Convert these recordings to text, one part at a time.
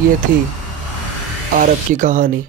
ये थी आरब की कहानी।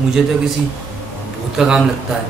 मुझे तो किसी भूत का काम लगता है।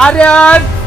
आर्यन!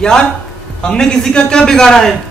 यार हमने किसी का क्या बिगाड़ा है?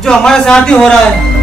जो हमारे साथ ही हो रहा है।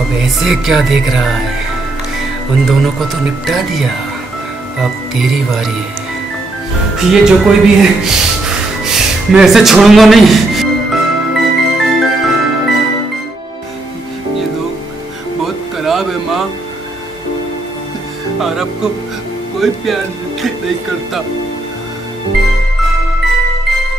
अब ऐसे क्या देख रहा है? उन दोनों को तो निपटा दिया। अब तेरी बारी है। ये जो कोई भी है मैं ऐसे छोड़ूँगा नहीं। ये लोग बहुत खराब है माँ। अरब को कोई प्यार नहीं करता।